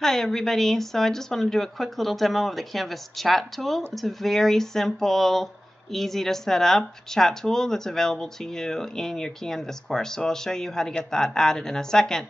Hi everybody, so I just want to do a quick little demo of the Canvas chat tool. It's a very simple, easy to set up chat tool that's available to you in your Canvas course. So I'll show you how to get that added in a second.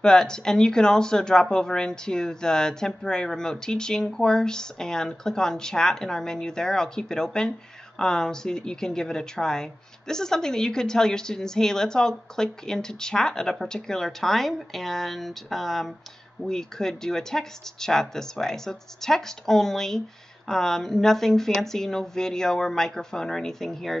But, and you can also drop over into the temporary remote teaching course and click on chat in our menu there. I'll keep it open um, so that you can give it a try. This is something that you could tell your students, hey, let's all click into chat at a particular time and um, we could do a text chat this way. So it's text only, um, nothing fancy, no video or microphone or anything here,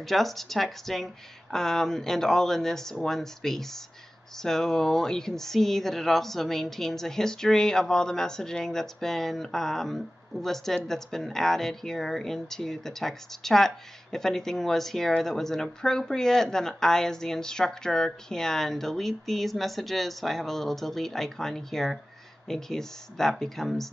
just texting um, and all in this one space. So you can see that it also maintains a history of all the messaging that's been um, listed, that's been added here into the text chat. If anything was here that was inappropriate, then I as the instructor can delete these messages. So I have a little delete icon here in case that becomes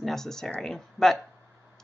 necessary. But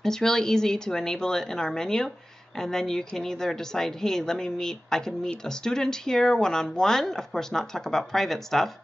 it's really easy to enable it in our menu and then you can either decide, hey, let me meet, I can meet a student here one-on-one, -on -one. of course not talk about private stuff,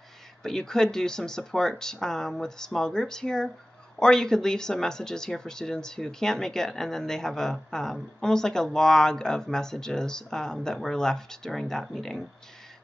but you could do some support um, with small groups here, or you could leave some messages here for students who can't make it, and then they have a um, almost like a log of messages um, that were left during that meeting.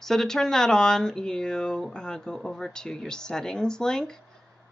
So to turn that on, you uh, go over to your settings link,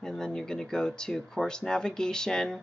and then you're going to go to course navigation,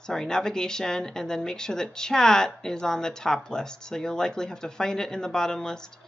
sorry, navigation, and then make sure that chat is on the top list. So you'll likely have to find it in the bottom list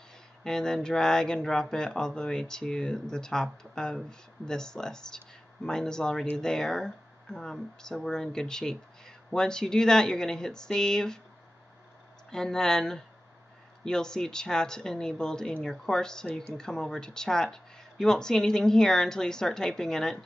and then drag and drop it all the way to the top of this list. Mine is already there, um, so we're in good shape. Once you do that, you're going to hit save, and then you'll see chat enabled in your course, so you can come over to chat. You won't see anything here until you start typing in it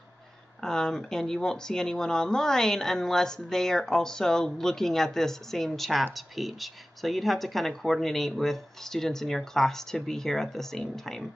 um, and you won't see anyone online unless they are also looking at this same chat page. So you'd have to kind of coordinate with students in your class to be here at the same time.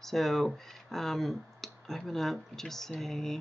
So um, I'm gonna just say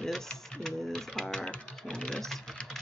this is our Canvas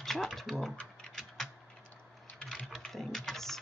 chat tool. Thanks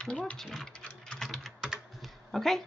for watching. Okay.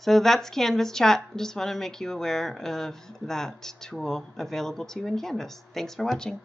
So that's Canvas Chat. Just want to make you aware of that tool available to you in Canvas. Thanks for watching.